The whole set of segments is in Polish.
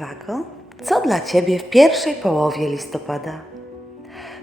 Wago, co dla Ciebie w pierwszej połowie listopada?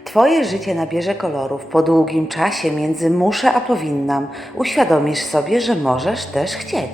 Twoje życie nabierze kolorów po długim czasie między muszę a powinnam. Uświadomisz sobie, że możesz też chcieć.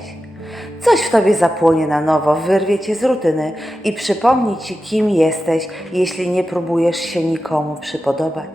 Coś w tobie zapłonie na nowo, wyrwie cię z rutyny i przypomni ci, kim jesteś, jeśli nie próbujesz się nikomu przypodobać.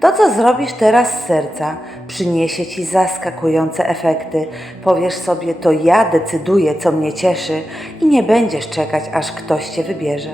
To, co zrobisz teraz z serca, przyniesie ci zaskakujące efekty. Powiesz sobie, to ja decyduję, co mnie cieszy, i nie będziesz czekać, aż ktoś cię wybierze.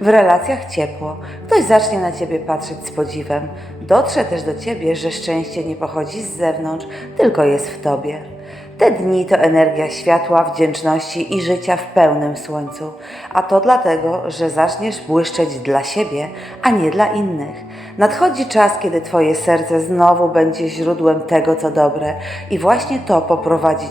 W relacjach ciepło, ktoś zacznie na ciebie patrzeć z podziwem. Dotrze też do ciebie, że szczęście nie pochodzi z zewnątrz, tylko jest w tobie. Te dni to energia światła, wdzięczności i życia w pełnym słońcu, a to dlatego, że zaczniesz błyszczeć dla siebie, a nie dla innych. Nadchodzi czas, kiedy Twoje serce znowu będzie źródłem tego, co dobre, i właśnie to poprowadzi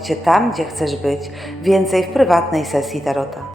Cię tam, gdzie chcesz być. Więcej w prywatnej sesji Tarota.